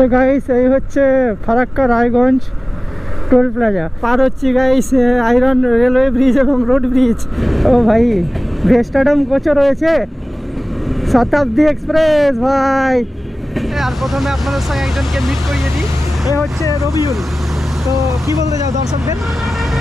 তো গাইস এই হচ্ছে ফারাক্কা রায়গঞ্জ টোল প্লাজা পার হচ্ছি গাইস আয়রন রেলওয়ে ব্রিজ এবং রোড ব্রিজ ও ভাই ভেস্টাডম কোচও রয়েছে শতাব্দী এক্সপ্রেস ভাই। আর প্রথমে আপনাদের সঙ্গে একজনকে মিট করিয়ে দিই। এ হচ্ছে রবিউল। তো কি বলতে চাও দর্শকদের?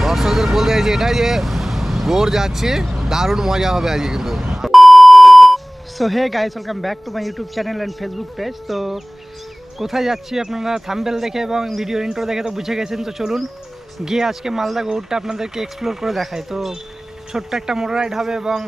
দর্শকদের বলতে চাইছি এটা যে গোর যাচ্ছি দারুণ মজা হবে আজকে কিন্তু। So hey guys welcome back to my YouTube channel and Facebook page তো কোথায় যাচ্ছি আপনারা থাম্বেল দেখে এবং ভিডিও ইন্ট্রো দেখে তো বুঝে গেছেন তো চলুন গিয়ে আজকে মালদা গৌড়টা আপনাদেরকে এক্সপ্লোর করে দেখায় তো ছোট্ট একটা মোটর রাইড হবে এবং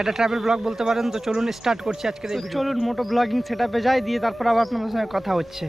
একটা ট্রাভেল ব্লগ বলতে পারেন তো চলুন স্টার্ট করছি আজকে চলুন মোটো ব্লগিং সেট আপে যাই দিয়ে তারপর আবার আপনাদের সঙ্গে কথা হচ্ছে।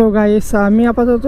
তো গাইস আমি আপাতত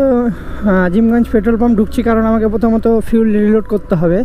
আজিমগঞ্জ পেট্রোল পাম্প ঢুকছি কারণ আমাকে প্রথমত ফিউল রিলোড করতে হবে।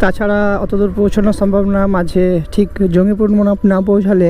তাছাড়া অত দূর পৌঁছানো সম্ভব না, মাঝে ঠিক জঙ্গিপুর মনে না পৌঁছালে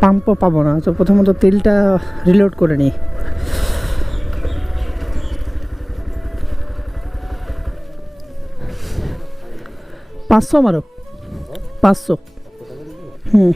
পাম্পও পাবো না। তো প্রথমত তেলটা রিলোড করে নিই। পাঁচশো মারো পাঁচশো। হুম।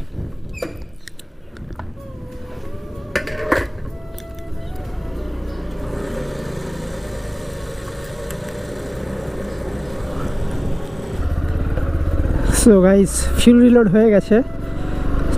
সো গাইস ফিল রিলোড হয়ে গেছে।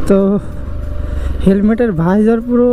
তো হেলমেটের ভাইজার পুরো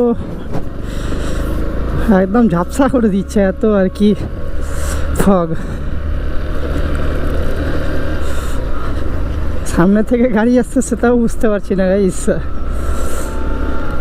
একদম ঝাপসা করে দিচ্ছে এত আর কি। ফগ সামনে থেকে গাড়ি আসছে সেটাও বুঝতে পারছি না গাইস।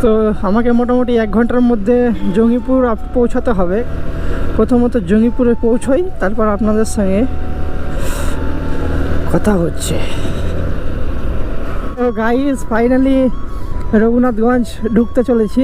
তো আমাকে মোটামুটি এক ঘণ্টার মধ্যে জঙ্গিপুর পৌঁছাতে হবে। প্রথমত জঙ্গিপুরে পৌঁছই, তারপর আপনাদের সঙ্গে কথা হচ্ছে। তো গাইস ফাইনালি রঘুনাথগঞ্জ ঢুকতে চলেছি।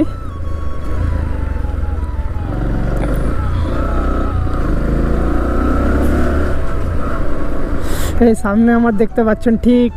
এই সামনে আমার দেখতে পাচ্ছেন ঠিক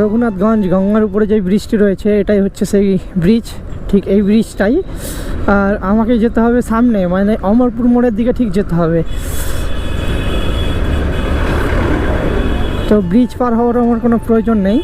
রঘুনাথগঞ্জ গঙ্গার উপরে যে ব্রিজটি রয়েছে, এটাই হচ্ছে সেই ব্রিজ, ঠিক এই ব্রিজটাই। আর আমাকে যেতে হবে সামনে মানে অমরপুর মোড়ের দিকে ঠিক যেতে হবে। তো ব্রিজ পার হওয়ার আমার কোনো প্রয়োজন নেই।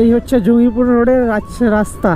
এই হচ্ছে জঙ্গিপুর রোডের রাস্তা।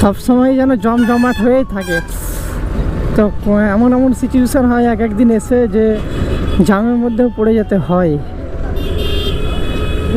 সবসময় যেন জমজমাট হয়েই থাকে। তো এমন এমন সিচুয়েশান হয়, এক একদিন এসে যে জামের মধ্যেও পড়ে যেতে হয়।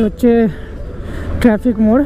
হচ্ছে ট্রাফিক মোড়।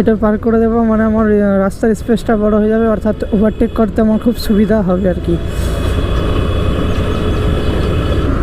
এটা পার করে দেবো মানে আমার রাস্তার স্পেসটা বড় হয়ে যাবে, অর্থাৎ ওভারটেক করতে আমার খুব সুবিধা হবে আর কি।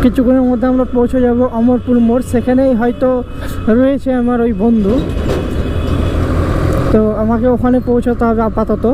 কিছুক্ষণের মধ্যে আমরা পৌঁছে যাব অমরপুর মোড়। সেখানেই হয়তো রয়েছে আমার ওই বন্ধু। তো আমাকে ওখানে পৌঁছাতে হবে আপাতত।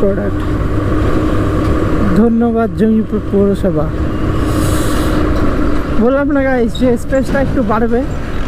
প্রোডাক্ট ধন্যবাদ জঙ্গিপুর পৌরসভা। বললাম না গাইস যে স্পেসটা একটু বাড়বে।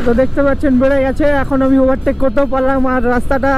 তো দেখতে পাচ্ছেন, বেড়ে গেছে। এখন আমি ওভারটেক করতেও পারলাম আর রাস্তাটা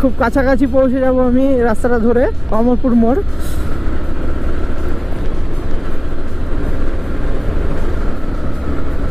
খুব কাছাকাছি পৌঁছে যাব আমি রাস্তাটা ধরে, অমরপুর মোড়।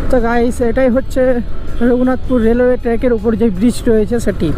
তো গাইস এটাই হচ্ছে রঘুনাথপুর রেলওয়ে ট্র্যাকের উপর যে ব্রিজ রয়েছে সেটি।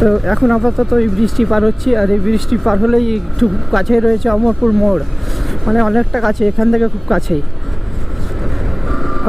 তো এখন আপাতত এই ব্রিজটি পার হচ্ছি, আর এই ব্রিজটি পার হলেই একটু কাছেই রয়েছে অমরপুর মোড়। মানে অনেকটা কাছে, এখান থেকে খুব কাছেই।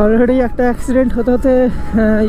অলরেডি একটা অ্যাক্সিডেন্ট হতে হতে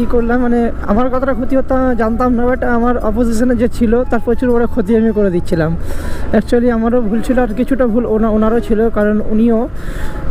ই করলাম। মানে আমার কতটা ক্ষতি হতো জানতাম না বাট আমার অপোজিশনে যে ছিল, তার প্রচুর বড় ক্ষতি আমি করে দিচ্ছিলাম। অ্যাকচুয়ালি আমারও ভুল ছিল, আর কিছুটা ভুল ওনা ওনারও ছিল, কারণ উনিও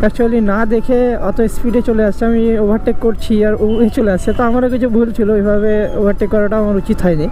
অ্যাকচুয়ালি না দেখে অত স্পিডে চলে আসছে। আমি ওভারটেক করছি, আর ও চলে আসছে। তো আমারও কিছু ভুল ছিল, ওইভাবে ওভারটেক করাটা আমার উচিত হয়নি।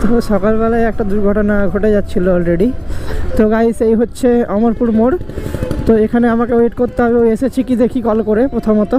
তো সকালবেলায় একটা দুর্ঘটনা ঘটে যাচ্ছিল অলরেডি তো গাইস এই হচ্ছে অমরপুর মোড়। তো এখানে আমাকে ওয়েট করতে হবে। ও এসেছি কি দেখি কল করে প্রথমত।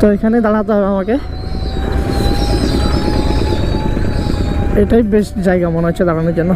তো এখানে দাঁড়াতে হবে আমাকে। এটাই বেস্ট জায়গা মনে হচ্ছে দাঁড়ানোর জন্য।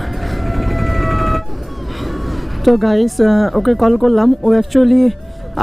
তো গাইস ওকে কল করলাম। ও অ্যাকচুয়ালি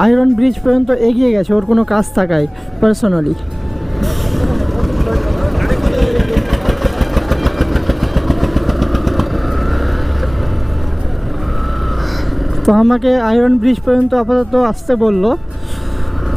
আয়রন ব্রিজ পর্যন্ত এগিয়ে গেছে। ওর কোনো কাজ থাকায় পার্সোনালি তো আমাকে আয়রন ব্রিজ পর্যন্ত আপাতত আসতে বলল।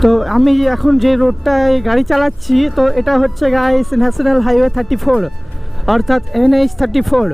তো আমি এখন যে রোডটায় গাড়ি চালাচ্ছি, তো এটা হচ্ছে guys national highway thirty four অর্থাৎ এনএইচ থার্টি ফোর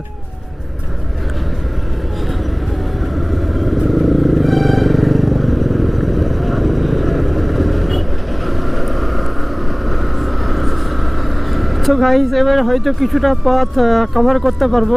তো গাইস এবার হয়তো কিছুটা পথ কভার করতে পারব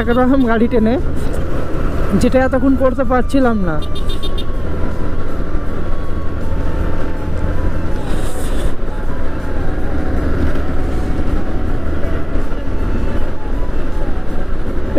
একরকম গাড়ি টেনে। যেটা এতক্ষণ করতে পারছিলাম না।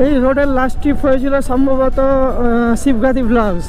এই রোডের লাস্ট ট্রিপ হয়েছিল সম্ভবত শিবগাতি ব্লগস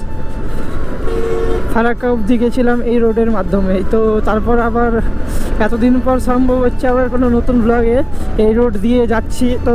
ফারাক্কা অবধি গেছিলাম এই রোডের মাধ্যমে তো তারপর আবার এতদিন পর সম্ভব হচ্ছে আবার কোনো নতুন ব্লগে এই রোড দিয়ে যাচ্ছি। তো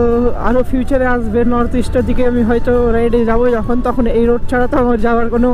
আরও ফিউচারে আসবে নর্থ ইস্টের দিকে আমি হয়তো রাইডে যাব। যখন তখন এই রোড ছাড়া তো আমার যাওয়ার কোনো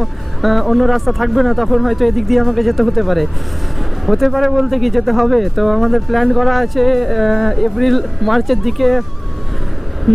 অন্য রাস্তা থাকবে না। তখন হয়তো এদিক দিয়ে আমাকে যেতে হতে পারে। হতে পারে বলতে কি, যেতে হবে। তো আমাদের প্ল্যান করা আছে এপ্রিল মার্চের দিকে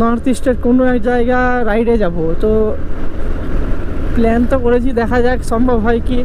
নর্থ ইস্টের কোনো এক জায়গা রাইডে যাব। তো প্ল্যান তো করেছি, দেখা যাক সম্ভব হয় কি।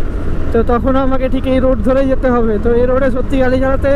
তো তখন আমাকে ঠিক এই রোড ধরে যেতে হবে। তো এই রোডে সত্যি গাড়ি চালাতে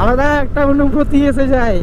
আলাদা একটা অনুভূতি এসে যায়।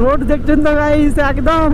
রোড দেখছেন তো গাইস একদম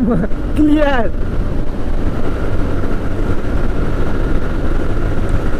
ক্লিয়ার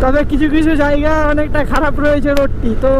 তবে কিছু কিছু জায়গা অনেকটা খারাপ রয়েছে রোডটি। তো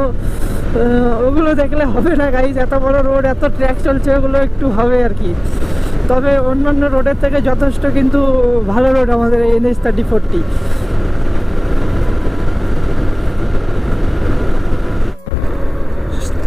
ওগুলো দেখলে হবে না গাইজ এত বড় রোড, এত ট্র্যাক চলছে, ওগুলো একটু হবে আর কি। তবে অন্যান্য রোডের থেকে যথেষ্ট কিন্তু ভালো রোড আমাদের এনএস থার্টি ফোরটি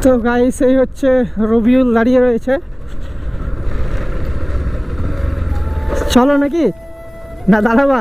তো গাই সেই হচ্ছে রবিউল দাঁড়িয়ে রয়েছে। চলো নাকি? না দাঁড়াবা।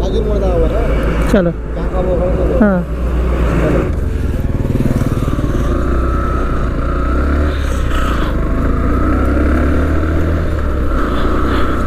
না চলো। তো। হ্যাঁ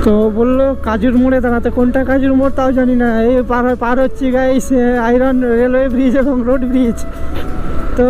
তো বলল, কাজুর মোড়ে দাঁড়াতে কোনটা কাজুর মোড় তাও জানি না। এই পার পার হচ্ছি গাইস আয়রন রেলওয়ে ব্রিজ এবং রোড ব্রিজ তো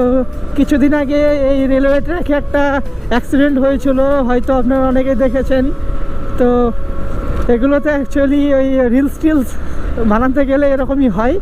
কিছুদিন আগে এই রেলওয়ে ট্র্যাকে একটা অ্যাক্সিডেন্ট হয়েছিল, হয়তো আপনারা অনেকে দেখেছেন। তো এগুলোতে অ্যাকচুয়ালি ওই রিলস টিলস বানাতে গেলে এরকমই হয়।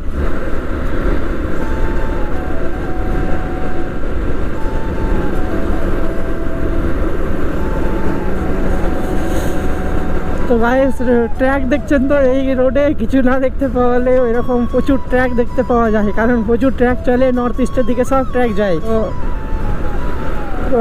গাইস ট্র্যাক দেখছেন তো? এই রোডে কিছু না দেখতে পাওয়ালে এরকম প্রচুর ট্র্যাক দেখতে পাওয়া যায়। কারণ প্রচুর ট্র্যাক চলে নর্থ ইস্টের দিকে সব ট্র্যাক যায়। তো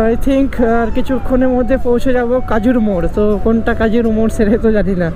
আই থিঙ্ক আর কিছুক্ষণের মধ্যে পৌঁছে যাব কাজুর মোড়। তো, কোনটা কাজুর মোড় সেটাই তো জানি না।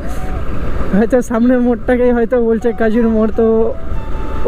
হয়তো সামনের মোড়টাকেই হয়তো বলছে কাজুর মোড়। তো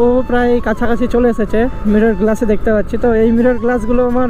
ও প্রায় কাছাকাছি চলে এসেছে মিরর গ্লাসে দেখতে পাচ্ছি। তো এই মিরর গ্লাসগুলো আমার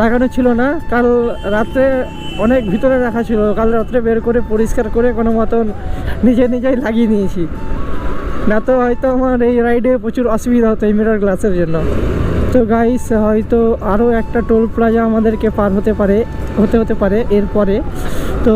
লাগানো ছিল না, কাল রাত্রে অনেক ভিতরে রাখা ছিল। কাল রাত্রে বের করে পরিষ্কার করে কোনো মতন নিজে নিজেই লাগিয়ে নিয়েছি। না তো হয়তো আমার এই রাইডে প্রচুর অসুবিধা হতো এই মিরর গ্লাসের জন্য। তো গাইস হয়তো আরও একটা টোল প্লাজা আমাদেরকে পার হতে পারে, হতে হতে পারে এরপরে। তো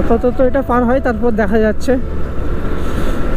আপাতত এটা পার হয়, তারপর দেখা যাচ্ছে।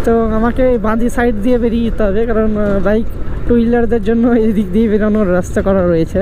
তো আমাকে বাঁধি সাইড দিয়ে বেরিয়ে যেতে হবে, কারণ বাইক টু হুইলারদের জন্য এই দিক দিয়ে বেরোনোর রাস্তা করা রয়েছে।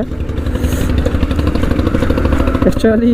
অ্যাকচুয়ালি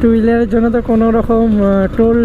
টু হুইলারের জন্য তো কোনো রকম টোল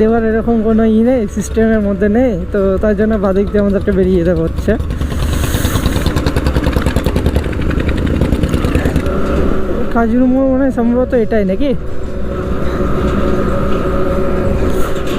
দেওয়ার এরকম কোনো ই নেই সিস্টেমের মধ্যে নেই, তো তার জন্য বাদিক দিয়ে আমাদেরকে বেরিয়ে যেতে হচ্ছে। কাজুর মোড় মানে সম্ভবত এটাই নাকি?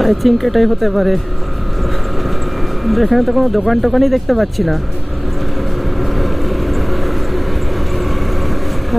আই থিঙ্ক এটাই হতে পারে। এখানে তো কোনো দোকান টোকানই দেখতে পাচ্ছি না।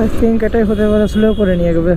আই থিঙ্ক এটাই হতে পারে স্লো করে নিয়ে একবার।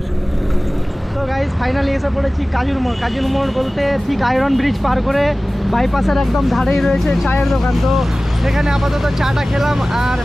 তো গাইজ ফাইনালি এসে পড়েছি কাজুর মোড়। কাজুর মোড় বলতে ঠিক আয়রন ব্রিজ পার করে বাইপাসের একদম ধারেই রয়েছে চায়ের দোকান। তো সেখানে আপাতত চাটা খেলাম আর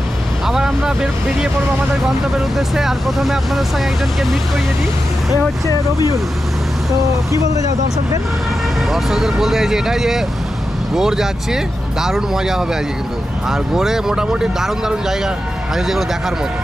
আবার আমরা বের- বেরিয়ে পড়ব আমাদের গন্তব্যের উদ্দেশ্যে। আর প্রথমে আপনাদের সঙ্গে একজনকে মিট করিয়ে দিই। এ হচ্ছে রবিউল। তো কি বলতে যাও দর্শকদের? দর্শকদের বলতে চাইছি এটাই যে গোড় যাচ্ছি দারুণ মজা হবে আজকে কিন্তু। আর গোড়ে মোটামুটি দারুণ দারুণ জায়গা আছে যেগুলো দেখার মতো।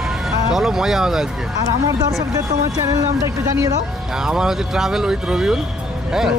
চলো মজা হবে আজকে। আর আমার দর্শকদের তোমার চ্যানেল নামটা একটু জানিয়ে দাও। আমার হচ্ছে ট্রাভেল উইথ রবিউল হ্যাঁ।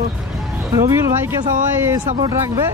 রবিউল ভাইকে সবাই সাপোর্ট রাখবে।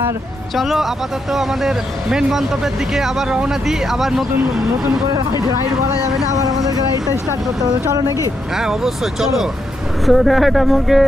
আর চলো আপাতত আমাদের মেন গন্তব্যের দিকে আবার রওনা দিই। আবার নতুন নতুন করে রাইড রাইড বলা যাবে না। আবার আমাদেরকে রাইডটা স্টার্ট করতে হবে। চলো নাকি? হ্যাঁ অবশ্যই চলো। সো দ্যাট আমাকে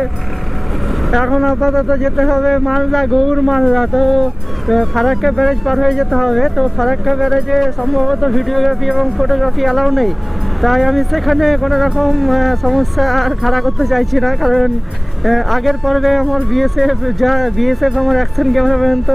এখন আপাতত যেতে হবে মালদা গৌর মালদা। তো ফারাক্কা ব্যারেজ পার হয়ে যেতে হবে। তো ফারাক্কা ব্যারেজে সম্ভবত ভিডিওগ্রাফি এবং ফটোগ্রাফি অ্যালাউ নেই। তাই আমি সেখানে কোনো রকম সমস্যা আর খাড়া করতে চাইছি না। কারণ আগের পর্বে আমার বিএসএফ, যা বিএসএফ আমার অ্যাকশন ক্যামেরা পর্যন্ত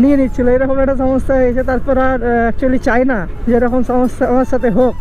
নিয়ে নিচ্ছিল। এরকম একটা সমস্যা হয়েছে। তারপর আর অ্যাকচুয়ালি চাই না যে এরকম সমস্যা আমার সাথে হোক।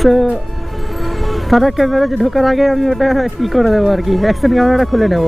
সো ফারাক যে ঢোকার আগে আমি ওটা ই করে দেবো আর কি অ্যাকশন ক্যামেরাটা খুলে নেব।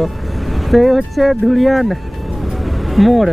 তো এই হচ্ছে ধুলিয়ান মোড়,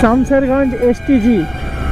Samserganj STG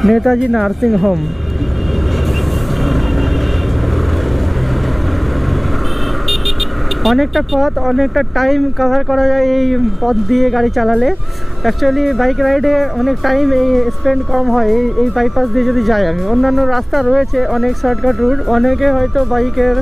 Netaji nursing home অনেকটা পথ, অনেকটা টাইম কভার করা যায় এই পথ দিয়ে গাড়ি চালালে। অ্যাকচুয়ালি বাইক রাইডে অনেক টাইম এই স্পেন্ড কম হয়, এই এই বাইপাস দিয়ে যদি যাই আমি। অন্যান্য রাস্তা রয়েছে, অনেক শর্টকাট রুট অনেকে হয়তো বাইকের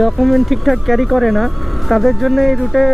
ডকুমেন্ট ঠিকঠাক ক্যারি করে না। তাদের জন্য এই রুটে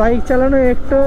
বাইক চালানো একটু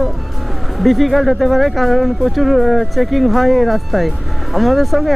ডিফিকাল্ট হতে পারে, কারণ প্রচুর চেকিং হয় এই রাস্তায়। আমাদের সঙ্গে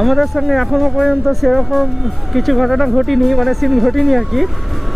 আমাদের সঙ্গে এখনও পর্যন্ত সেরকম কিছু ঘটনা ঘটিনি মানে সিন ঘটিনি আর কি।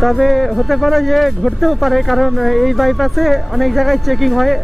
তবে হতে পারে যে ঘটতেও পারে, কারণ এই বাইপাসে অনেক জায়গায় চেকিং হয়।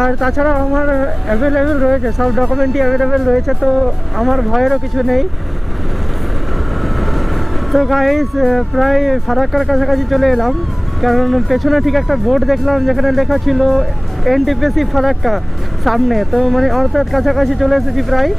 আর তাছাড়া আমার অ্যাভেলেবেল রয়েছে, সব ডকুমেন্টই অ্যাভেলেবেল রয়েছে, তো আমার ভয়েরও কিছু নেই। তো গাইস প্রায় ফারাক্কার কাছাকাছি চলে এলাম, কারণ পেছনে ঠিক একটা বোর্ড দেখলাম, যেখানে লেখা ছিল এনটিপিসি ফারাক্কা, সামনে। তো মানে অর্থাৎ কাছাকাছি চলে এসেছি প্রায়।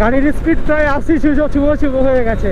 গাড়ির স্পিড প্রায় আশি ছুঁচো ছুবো ছুবো হয়ে গেছে।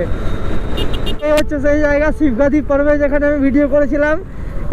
এই হচ্ছে সেই জায়গা, শিবগাদি পর্বে যেখানে আমি ভিডিও করেছিলাম।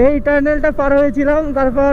এই টার্নেলটা পার হয়েছিলাম, তারপর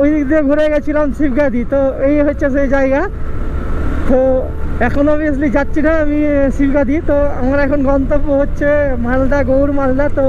ওই দিক দিয়ে ঘুরে গেছিলাম শিবগাদি। তো এই হচ্ছে সেই জায়গা। তো এখন অবভিয়াসলি যাচ্ছি না আমি শিবগাদি। তো আমার এখন গন্তব্য হচ্ছে মালদা গৌর মালদা। তো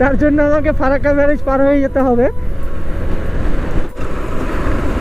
তার জন্য আমাকে ফারাক্কা ব্যারেজ পার হয়ে যেতে হবে।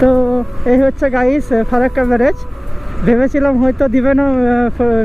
তো এই হচ্ছে গাইস ফারাক্কা ব্যারেজ। ভেবেছিলাম হয়তো দিবে না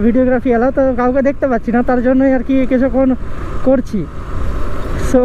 ভিডিওগ্রাফি এলাও তো কাউকে দেখতে পাচ্ছি না, তার জন্যই আর কি কিছুক্ষণ করছি। সো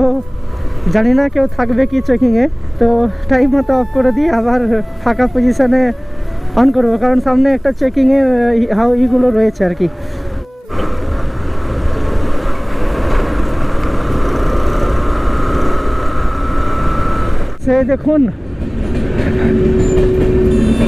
জানি না কেউ থাকবে কি চেকিংয়ে তো টাইম মতো অফ করে দিই আবার ফাঁকা পজিশানে অন করব, কারণ সামনে একটা চেকিংয়ের হাউ ইগুলো রয়েছে আর কি। সে দেখুন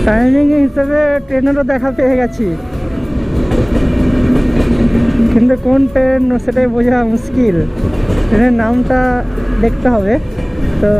টাইমিং হিসেবে ট্রেনেরও দেখা পেয়ে গেছি। কিন্তু কোন ট্রেন সেটাই বোঝা মুশকিল। ট্রেনের নামটা দেখতে হবে। তো,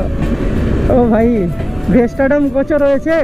ও ভাই, ভেস্টাডাম কোচও রয়েছে।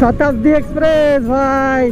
শতাব্দী এক্সপ্রেস, ভাই।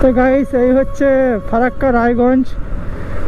তো গাইস এই হচ্ছে ফারাক্কা রায়গঞ্জ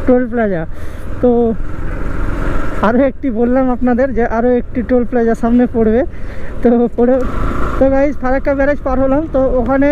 টোল প্লাজা তো আরও একটি বললাম আপনাদের যে আরও একটি টোল প্লাজা সামনে পড়বে। তো পড়ে তো গাইজ ফারাক্কা ব্যারেজ পার হলাম। তো ওখানে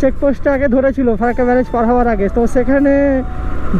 চেকপোস্টে আগে ধরেছিল, ফারাক্কা ব্যারেজ পার হওয়ার আগে। তো সেখানে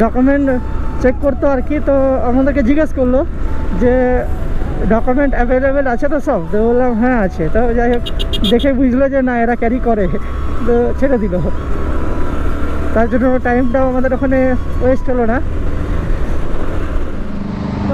ডকুমেন্ট চেক করতো আর কি। তো আমাদেরকে জিজ্ঞেস করল যে ডকুমেন্ট অ্যাভেলেবেল আছে তো সব? তো বললাম হ্যাঁ আছে। তো যাই হোক, দেখে বুঝলো যে না, এরা ক্যারি করে। তো ছেড়ে দিল। তার জন্য টাইমটাও আমাদের ওখানে ওয়েস্ট হলো না।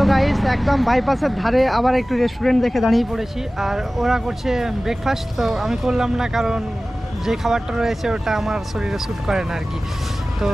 তো গাইস একদম বাইপাসের ধারে আবার একটু রেস্টুরেন্ট দেখে দাঁড়িয়ে পড়েছি। আর ওরা করছে ব্রেকফাস্ট তো আমি করলাম না কারণ যে খাবারটা রয়েছে ওটা আমার শরীরে শ্যুট করে না আর কি তো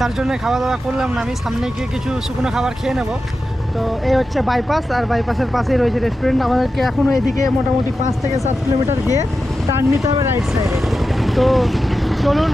তার জন্য খাওয়া দাওয়া করলাম না, আমি সামনে গিয়ে কিছু শুকনো খাবার খেয়ে নেব। তো এই হচ্ছে বাইপাস আর বাইপাসের পাশেই রয়েছে রেস্টুরেন্ট আমাদেরকে এখনও এদিকে মোটামুটি পাঁচ থেকে সাত কিলোমিটার গিয়ে টার্ন নিতে হবে রাইট সাইডে তো চলুন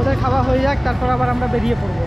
ওদের খাওয়া হয়ে যাক, তারপর আবার আমরা বেরিয়ে পড়ব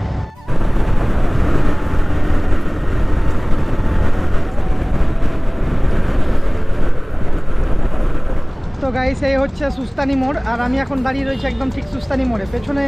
তো গাইস, এই হচ্ছে সুস্তানি মোড়, আর আমি এখন দাঁড়িয়ে রয়েছি একদম ঠিক সুস্তানি মোড়ে। পেছনে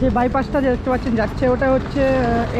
যে বাইপাসটা দেখতে পাচ্ছেন যাচ্ছে, ওটা হচ্ছে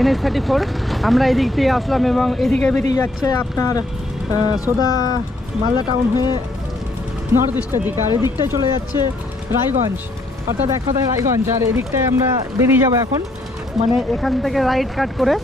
এনএস থার্টি ফোর আমরা এদিক দিয়ে আসলাম এবং এদিকে বেরিয়ে যাচ্ছে আপনার সোদা মালদা টাউন হয়ে নর্থ ইস্টের দিকে, আর এদিকটায় চলে যাচ্ছে রায়গঞ্জ। অর্থাৎ এক কথায় রায়গঞ্জ, আর এদিকটায় আমরা বেরিয়ে যাব এখন। মানে এখান থেকে রাইট কাট করে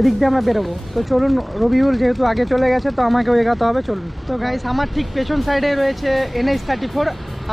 এদিক দিয়ে আমরা বেরোবো। তো চলুন, রবিউল যেহেতু আগে চলে গেছে, তো আমাকেও এগাতে হবে, চলুন। তো গাইস আমার ঠিক পেছন সাইডে রয়েছে এনএইচ থার্টি ফোর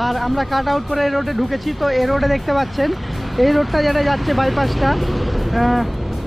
আর আমরা কাট আউট করে এই রোডে ঢুকেছি। তো এই রোডে দেখতে পাচ্ছেন, এই রোডটা যেটা যাচ্ছে বাইপাসটা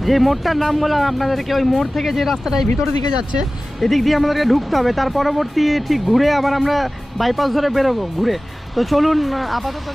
যে মোড়টার নাম বললাম আপনাদেরকে, ওই মোড় থেকে যে রাস্তাটা এই ভিতরের দিকে যাচ্ছে, এদিক দিয়ে আমাদেরকে ঢুকতে হবে। তার পরবর্তী ঠিক ঘুরে আবার আমরা বাইপাস ধরে বেরোবো ঘুরে। তো চলুন আপাতত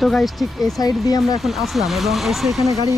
তো গাইস ঠিক এই সাইড দিয়ে আমরা এখন আসলাম এবং এসে এখানে গাড়ি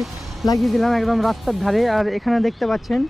লাগিয়ে দিলাম একদম রাস্তার ধারে, আর এখানে দেখতে পাচ্ছেন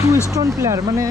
টু স্টোন প্লেয়ার মানে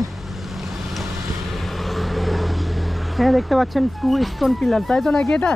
এখানে দেখতে পাচ্ছেন টু স্টোন পিলার তাই তো নাকি এটা?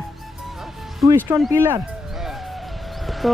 টু স্টোন পিলার তো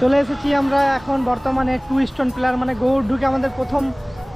চলে এসেছি আমরা এখন বর্তমানে টু স্টোন পিলার মানে গৌড় ঢুকে আমাদের প্রথম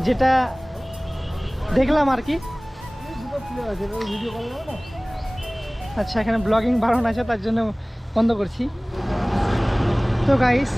যেটা দেখলাম আর কি। আচ্ছা এখানে ব্লগিং বারণ আছে, তার জন্য বন্ধ করছি। তো গাইস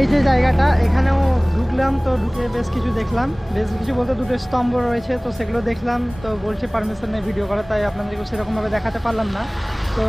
এই যে জায়গাটা, এখানেও ঢুকলাম তো ঢুকে বেশ কিছু দেখলাম। বেশ কিছু বলতে দুটো স্তম্ভ রয়েছে, তো সেগুলো দেখলাম, তো বলছে পারমিশন নেই ভিডিও করা, তাই আপনাদেরকে সেরকমভাবে দেখাতে পারলাম না। তো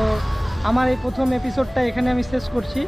আমার এই প্রথম এপিসোডটা এখানে আমি শেষ করছি।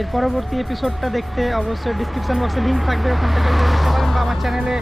এর পরবর্তী এপিসোডটা দেখতে অবশ্যই ডিসক্রিপশান বক্সে লিঙ্ক থাকবে, ওখান থেকে দেখতে পারেন, বা আমার চ্যানেলে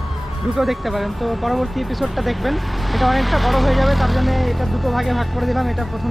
ঢুকেও দেখতে পারেন। তো পরবর্তী এপিসোডটা দেখবেন। এটা অনেকটা বড় হয়ে যাবে, তার জন্য এটা দুটো ভাগে ভাগ করে দিলাম। এটা প্রথম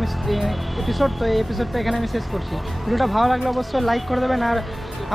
এপিসোড তো এই এপিসোডটা এখানে আমি শেষ করছি। ভিডিওটা ভালো লাগলে অবশ্যই লাইক করে দেবেন, আর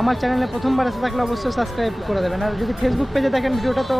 আমার চ্যানেলে প্রথমবার এসে থাকলে অবশ্যই সাবস্ক্রাইব করে দেবেন। আর যদি ফেসবুক পেজে দেখেন ভিডিওটা, তো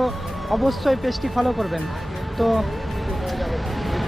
অবশ্যই পেজটি ফলো করবেন। তো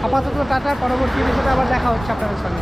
আপাতত টাটা, পরবর্তী এপিসোডে আবার দেখা হচ্ছে আপনাদের সঙ্গে।